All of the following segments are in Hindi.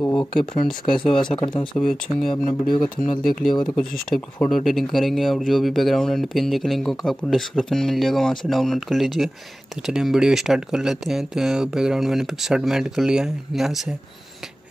तो ओके फ्रेंड्स कैसे ऐसा करता हूँ सभी अच्छे होंगे। आपने वीडियो का थंबनेल देख लिया होगा तो कुछ इस टाइप की फ़ोटो एडिटिंग करेंगे और जो भी बैकग्राउंड एंड पेन के लिंक होगा, आपको डिस्क्रिप्शन मिल जाएगा, वहाँ से डाउनलोड कर लीजिए। तो चलिए हम वीडियो स्टार्ट कर लेते हैं। तो बैकग्राउंड मैंने पिक्सर्ट में ऐड कर लिया है। यहाँ से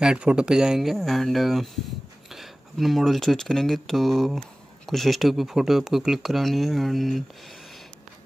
ऐड फ़ोटो पर जाएँगे एंड अपना मॉडल चूज़ करेंगे। तो कुछ इस टाइप की फ़ोटो आपको क्लिक करानी है एंड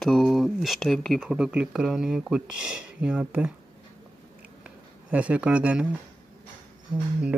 तो इस टाइप की फ़ोटो क्लिक करानी है कुछ यहाँ पे। ऐसे कर देना। एंड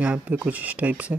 यहाँ पे कुछ इस टाइप से।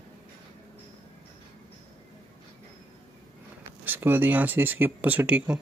उसके बाद यहाँ से इसकी ओपेसिटी को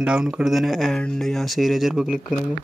डाउन कर देना एंड यहाँ से इरेजर पर क्लिक करेंगे।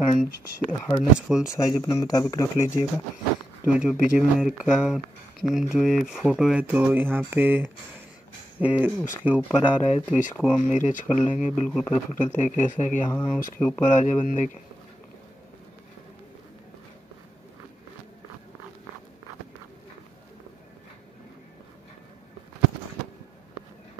एंड हार्डनेस फुल साइज़ अपने मुताबिक रख लीजिएगा। तो जो बीजे मेरे का जो ये फ़ोटो है तो यहाँ पे ये उसके ऊपर आ रहा है तो इसको हम इरेज कर लेंगे। बिल्कुल परफेक्ट तरीके से कि हाँ उसके ऊपर आ जाए बंदे के।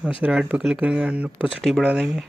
यहाँ से राइट पर क्लिक करेंगे एंड ओपेसिटी बढ़ा देंगे।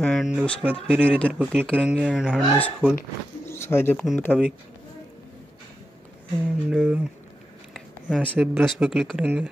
एंड उसके बाद फिर इरेजर पर क्लिक करेंगे एंड हार्डनेस फुल साइज़ अपने मुताबिक। एंड यहाँ से ब्रश पर क्लिक करेंगे।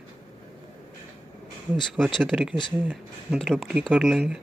इसको अच्छे तरीके से मतलब कि कर लेंगे।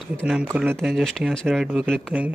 तो इतना हम कर लेते हैं जस्ट यहाँ से राइट पर क्लिक करेंगे।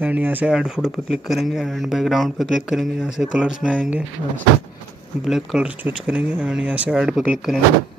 एंड यहाँ से ऐड फ़ोटो पर क्लिक करेंगे एंड बैकग्राउंड पर क्लिक करेंगे। यहाँ से कलर्स में आएँगे, यहाँ से ब्लैक कलर चूज़ करेंगे एंड यहाँ से ऐड पर क्लिक करेंगे।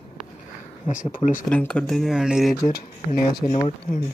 यहाँ से फुल स्क्रीन कर देंगे एंड इरेजर एंड यहाँ से नोट एंड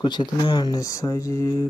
कुछ इतना एंड साइज़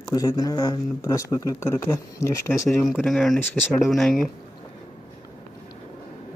कुछ इतना एंड ब्रश पर क्लिक करके जस्ट ऐसे जूम करेंगे एंड इसके शेडो बनाएँगे।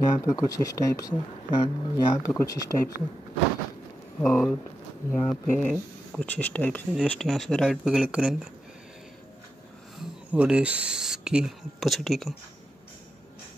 यहाँ पे कुछ इस टाइप से एंड यहाँ पे कुछ इस टाइप से, और यहाँ पे कुछ इस टाइप से जस्ट यहाँ से राइट पे क्लिक करेंगे, और इसकी ओपेसिटी को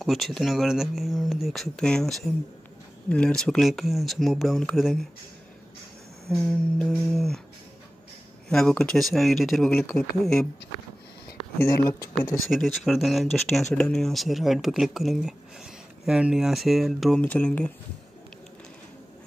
कुछ इतना कर देंगे देख सकते हैं यहाँ से लेयर्स पे क्लिक से मूव डाउन कर देंगे। एंड यहाँ पे कुछ ऐसे इरेजर पे क्लिक करके ए इधर लग चुके थे इरेज कर देंगे। जस्ट यहाँ से डन यहाँ से राइट पे क्लिक करेंगे। एंड यहाँ से ड्रॉ में चलेंगे।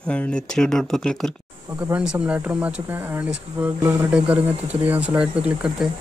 एंड थ्री डॉट पर क्लिक करके। ओके फ्रेंड्स हम लाइट रूम आ चुके हैं एंड इसको क्लोज कटिंग करेंगे तो चलिए यहाँ से लाइट पे क्लिक करते हैं।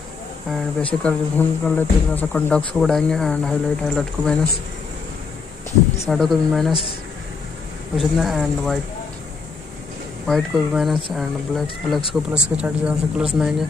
एंड बेसिक कर जूम कर लेते हैं, थोड़ा सा कॉन्टैक्ट्स को बढ़ाएँगे। एंड हाईलाइट हाईलाइट को माइनस शैडो को भी माइनस कुछ इतना एंड वाइट वाइट को भी माइनस एंड ब्लैक्स ब्लैक्स को प्लस के चार्ट यहाँ से कलर्स में आएँगे।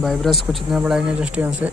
वाइब्रस कुछ इतना बढ़ाएँगे जस्ट यहाँ से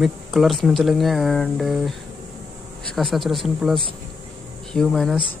मिक कलर्स में चलेंगे एंड इसका saturation plus hue minus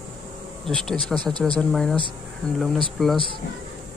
just इसका saturation minus and luminance plus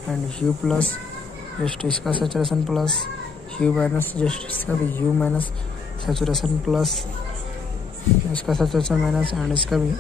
and hue plus just इसका saturation plus hue minus just इसका भी ह्यू माइनस सेचुरेशन प्लस इसका सेचुरेशन माइनस एंड इसका भी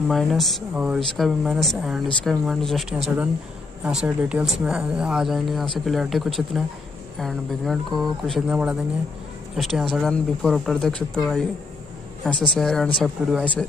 माइनस और इसका भी माइनस एंड इसका भी माइनस जस्ट यहाँ से डन यहाँ से डिटेल्स में आ जाएँगे, यहाँ से क्लियरिटी कुछ इतना एंड बिगनेट को कुछ इतना बढ़ा देंगे। जस्ट यहाँ से डन बिफोर आफ्टर देख सकते हो आइए यहाँ से share and save to do ऐसे।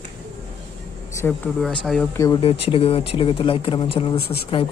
सेव टू डू ऐसा। आई होप की वीडियो अच्छी लगे अच्छी लगे तो लाइक करें चैनल को सब्सक्राइब